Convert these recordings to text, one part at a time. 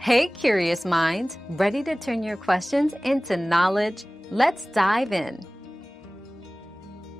Hey, curious minds, ready to turn your questions into knowledge? Let's dive in.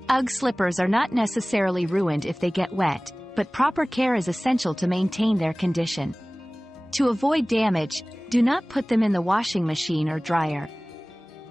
UGG slippers are not necessarily ruined if they get wet, but proper care is essential to maintain their condition. To avoid damage, do not put them in the washing machine or dryer.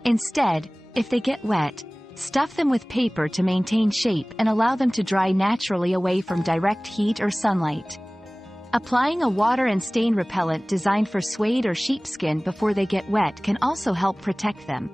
Instead, if they get wet, stuff them with paper to maintain shape and allow them to dry naturally away from direct heat or sunlight. Applying a water and stain repellent designed for suede or sheepskin before they get wet can also help protect them.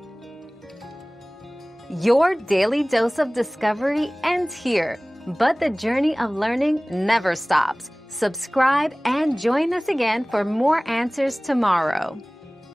Your daily dose of discovery ends here, but the journey of learning never stops. Subscribe and join us again for more answers tomorrow.